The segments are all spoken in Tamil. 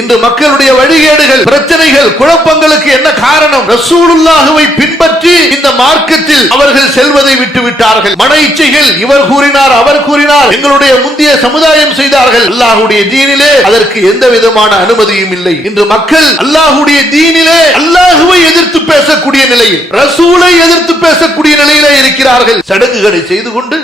இன்று மக்களுடைய வழிகேடுகள் பிரச்சனைகள் குழப்பங்களுக்கு என்ன காரணம்? ரசூலுல்லாஹுவை பின்பற்றி இந்த மார்க்கத்தில் அவர்கள் செல்வதை விட்டு விட்டார்கள் மன இச்சைகள் இவர் கூறினார் அவர் கூறினார் எங்களுடைய முந்தைய சமுதாயம் செய்தார்கள். அல்லாஹுடைய தீனிலே அதற்கு எந்த விதமான அனுமதியும் இல்லை. இன்று மக்கள் அல்லாஹுடைய தீனிலே அல்லாஹுவை எதிர்த்து பேசக்கூடிய நிலையில் ரசூலை எதிர்த்து பேசக்கூடிய நிலையிலே இருக்கிறார்கள். சடங்குகளை செய்து கொண்டு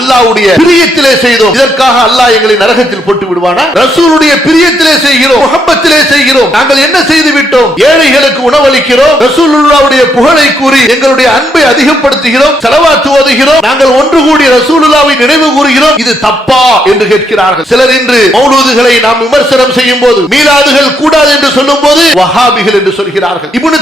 அல்லாஹுடைய பிரியத்திலே செய்தோம். இதற்காக அல்லாஹ் எங்களை நரகத்தில் போட்டு விடுவானா? ரசூலுடைய பிரியத்திலே செய்கிறோம். முகப்பத்தில் செய்கிறோம். நாங்கள் என்ன செய்து விட்டோம் ஏழைகளுக்கு உணவளிக்கிறோம். ரசூலுல்லாவுடைய புகழை கூறி எங்களுடைய அன்பை அதிகப்படுத்துகிறோம். செலவாத்து ஓதுகிறோம். நாங்கள் ஒன்று கூடி ரசூலுல்லாவை நினைவு கூறுகிறோம். இது தப்பா என்று கேட்கிறார்கள். சிலர் இன்று மௌலூதுகளை நாம் விமர்சனம் செய்யும் போது மீலாதுகள் கூடாது என்று சொல்லும் போது வஹாபிகள் என்று சொல்கிறார்கள். இபுனு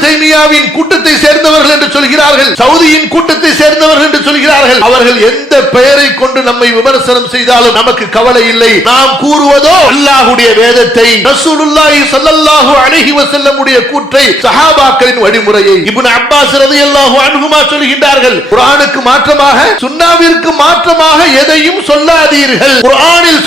தைமியாவின் கூட்டத்தை சேர்ந்தவர்கள் என்று சொல்கிறார்கள். சவுதியின் கூட்டத்தை சேர்ந்தவர்கள் என்று சொல்கிறார்கள். அவர்கள் எந்த பெயரை கொண்டு நம்மை விமர்சனம் செய்தாலும் நமக்கு கவலை இல்லை. நாம் கூறுவதோ அல்லாஹுடைய வேதத்தை ரசூலுல்லாஹி ஸல்லல்லாஹு அலைஹி வஸல்லமுடைய கூற்றை சஹாபாக்களின் வழிமுறையை இபுன் அப்பாஸ் ரதி அல்லாஹு அன்ஹுமா சொல்கின்றார்கள். குரானுக்கு மாற்றமாக சுண்ணாவிற்கு மாற்றமாக எதையும் சொல்லாதீர்கள். குரானில்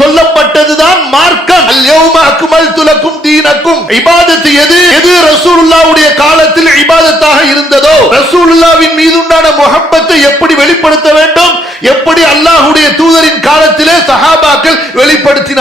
சொல்லப்பட்டதுதான் மார்க்கம். அல் யௌம அக்மல்து தீனக்கும். இபாதத்து எது? எது ரசூலுல்லாவுடைய காலத்தில் இபாதத்தாக இருந்ததோ? ரசூலுல்லாவின் மீது உண்டான முஹப்பத்தை எப்படி வெளிப்படுத்த வேண்டும்? எப்படி அல்லாஹுடைய தூதரின் காலத்திலே சஹாபா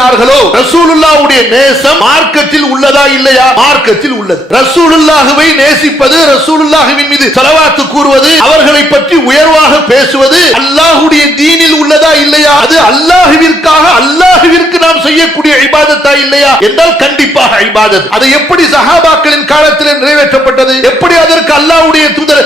வெளிப்படுத்தினார்களோ ரசூலுல்லாஹ்வுடைய நேசம் மார்க்கத்தில் உள்ளதா இல்லையா? மார்க்கத்தில் உள்ளது. ரசூலுல்லாஹுவை நேசிப்பது ரசூலுல்லாஹுவின் மீது ஸலவாத்து கூறுவது அவர்களை பற்றி உயர்வாக பேசுவது அல்லாஹ்வுடைய தீனில் உள்ளதா இல்லையா? அது அல்லாஹ்விற்காக அல்லாஹ்விற்கு நாம் செய்யக்கூடிய இபாதத்தா இல்லையா? என்றால் கண்டிப்பாக இபாதத். அதை எப்படி சஹாபாக்களின் காலத்தில் நிறைவேற்றப்பட்டது? எப்படி அதற்கு அல்லாஹ்வுடைய தூதர்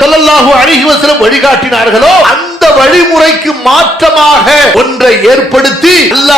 அலைஹி வஸல்லம் வழிகாட்டினார்களோ அந்த வழிமுறைக்கு மாற்றமாக ஒன்றை ஏற்படுத்தி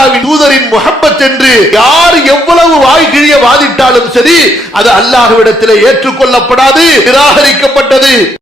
அல்லாஹ்வின் தூதரின் முகப்பத் என்று யார் எவ்வளவு வாய்கிழிய வாதிட்டாலும் சரி அது அல்லாஹ்விடத்திலே ஏற்றுக்கொள்ளப்படாது நிராகரிக்கப்பட்டது.